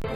สว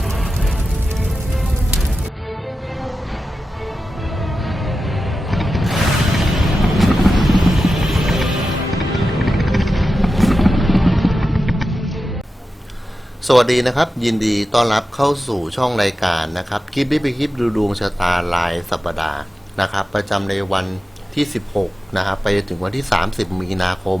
ัสดีนะครับ ยินดีต้อนรับเข้าสู่ช่องรายการนะครับคลิปนี้เป็นคลิปดูดวงชะตารายสัปดาห์นะครับ ประจำในวันที่ 16 นะครับ ไปถึงวันที่ 30 มีนาคม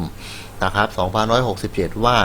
นะครับ 2567 ว่า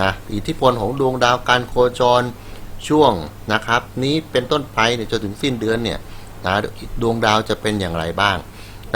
นะอิทธิพลของดวงดาวการโคจรช่วงนะครับ นี้เป็นต้นไปเนี่ยจนถึงสิ้นเดือนเนี่ยนะดวงดาวจะเป็นอย่างไรบ้าง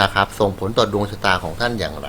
นะครับ ส่งผลต่อดวงชะตาของท่านอย่างไร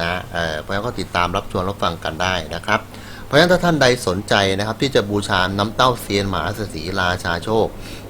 นะเออเพราะฉะนั้นก็ติดตามรับชมรับฟังกันได้นะครับ เพราะฉะนั้นถ้าท่านใดสนใจนะครับ ที่จะบูชาน้ำเต้าเซียนหมาเศรษฐีราชาโชค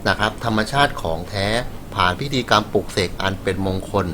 นะครับ ธรรมชาติของแท้ผ่านพิธีกรรมปลุกเสกอันเป็นมงคล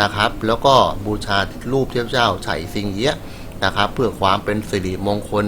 นะครับ แล้วก็บูชารูปเทพเจ้าไฉสิงเยะ นะครับ เพื่อความเป็นสิริมงคล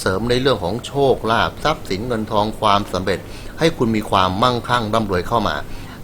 เสริมในเรื่องของโชคลาภทรัพย์สินเงินทองความสำเร็จ ให้คุณมีความมั่งคั่งร่ำรวยเข้ามา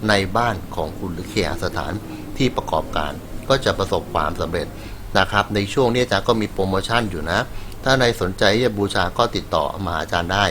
ในบ้านของคุณหรือเคหสถานที่ประกอบการ ก็จะประสบความสำเร็จนะครับ ในช่วงนี้อาจารย์ก็มีโปรโมชั่นอยู่นะ ถ้าในสนใจจะบูชาก็ติดต่อมาอาจารย์ได้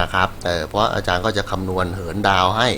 นะครับเเพราะอาจารย์ก็จะคำนวณเหินดาวให้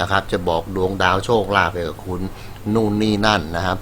นะครับจะบอกดวงดาวโชคลาภไปกับคุณนู่นนี่นั่นนะครับ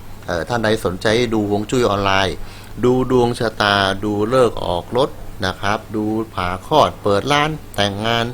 ท่านใดสนใจดูวงจุ้ยออนไลน์ ดูดวงชะตาดูเลิกออกรถนะครับ ดูผ่าคลอดเปิดร้านแต่งงาน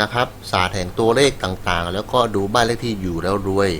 นะครับศาสตร์แห่งตัวเลขต่างๆ แล้วก็ดูบ้านเลขที่อยู่แล้วรวย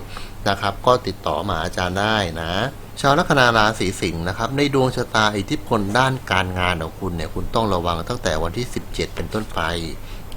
นะครับ ก็ติดต่อมาอาจารย์ได้นะ ชาวลัคนาราศีสิงห์นะครับ ในดวงชะตาอิทธิพลด้านการงานของคุณเนี่ยคุณต้องระวังตั้งแต่วันที่ 17 เป็นต้นไป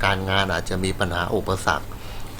การงานอาจจะมีปัญหาอุปสรรค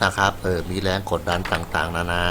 นะครับเออมีแรงกดดันต่างๆ นานา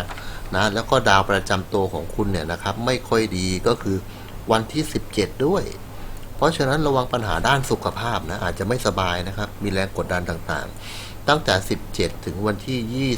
นะแล้วก็ดาวประจำตัวของคุณเนี่ยนะครับไม่ค่อยดีก็คือ วันที่ 17 ด้วย เพราะฉะนั้นระวังปัญหาด้านสุขภาพนะ อาจจะไม่สบายนะครับ มีแรงกดดันต่างๆ ตั้งแต่ 17 ถึงวันที่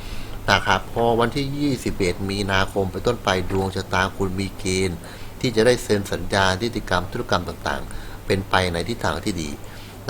20 นะครับ พอวันที่ 21 มีนาคมเป็นต้นไปดวงชะตาคุณมีเกณฑ์ที่จะได้เซ็นสัญญานิติกรรมธุรกรรมต่างๆ เป็นไปในทิศทางที่ดี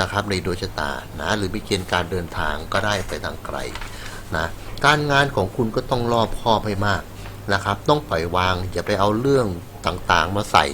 นะครับ ในดวงชะตานะหรือมีเกณฑ์การเดินทางก็ได้ไปทางไกลนะการงานของคุณก็ต้องรอบคอบให้มาก นะครับ ต้องปล่อยวางอย่าไปเอาเรื่องต่างๆ มาใส่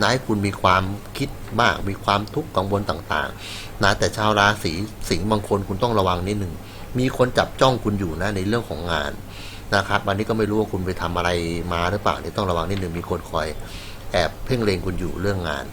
นะให้คุณมีความคิดมาก มีความทุกข์กังวลต่างๆนะแต่ชาวราศีสิงห์บางคนคุณต้องระวังนิดหนึ่งมีคนจับจ้องคุณอยู่นะในเรื่องของงานนะครับอันนี้ก็ไม่รู้ว่าคุณไปทำอะไรมาหรือเปล่านี่ต้องระวังนิดหนึ่งมีคนคอยแอบเพ่งเล็งคุณอยู่เรื่องงาน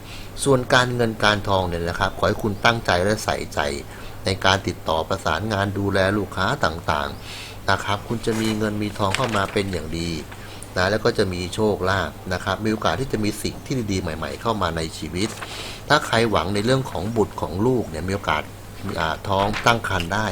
ส่วนการเงินการทองเนี่ยนะครับ ขอให้คุณตั้งใจและใส่ใจในการติดต่อประสานงานดูแลลูกค้าต่างๆ นะครับ คุณจะมีเงินมีทองเข้ามาเป็นอย่างดีนะแล้วก็จะมีโชคลาภนะครับ มีโอกาสที่จะมีสิ่งที่ดีๆใหม่ ๆ เข้ามาในชีวิต ถ้าใครหวังในเรื่องของบุตรของลูกเนี่ยมีโอกาสอ่าท้องตั้งครรภ์ได้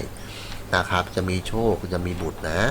นะครับ จะมีโชคจะมีบุตรนะ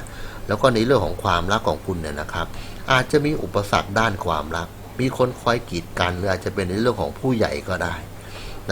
แล้วก็ในเรื่องของความรักของคุณเนี่ยนะครับ อาจจะมีอุปสรรคด้านความรัก มีคนคอยกีดกันหรืออาจจะเป็นในเรื่องของผู้ใหญ่ก็ได้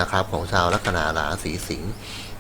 นะครับ ของชาวลัคนาราศีสิงห์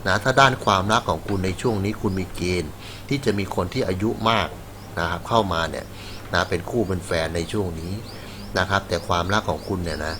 นะถ้าด้านความรักของคุณในช่วงนี้คุณมีเกณฑ์ที่จะมีคนที่อายุมากนะครับเข้ามาเนี่ยนะเป็นคู่เป็นแฟนในช่วงนี้นะครับ แต่ความรักของคุณเนี่ยนะ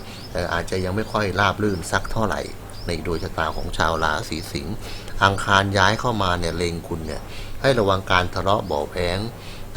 อาจจะยังไม่ค่อยราบรื่นสักเท่าไหร่ ในดวงชะตาของชาวราศีสิงห์อังคารย้ายเข้ามาเนี่ยเลงคุณเนี่ยให้ระวังการทะเลาะเบาแพง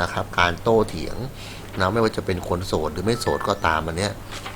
นะครับ การโต้เถียงนะไม่ว่าจะเป็นคนโสดหรือไม่โสดก็ตามอันเนี้ย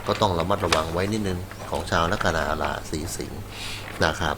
ก็ต้องระมัดระวังไว้นิดนึงของชาวลัคนาราศีสิงห์นะครับ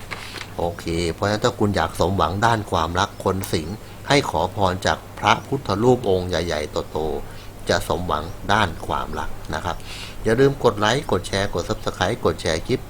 โอเค เพราะฉะนั้นถ้าคุณอยากสมหวังด้านความรักคนสิงให้ขอพรจากพระพุทธรูปองค์ใหญ่ๆโตๆจะสมหวังด้านความรักนะครับ อย่าลืมกดไลค์กดแชร์กด subscribe กดแชร์คลิป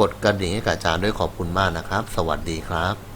กดกระดิ่งให้กับอาจารย์ด้วยขอบคุณมากนะครับ สวัสดีครับ